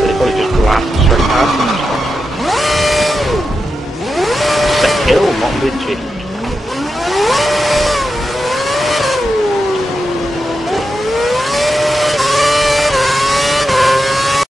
they probably just kill, not mid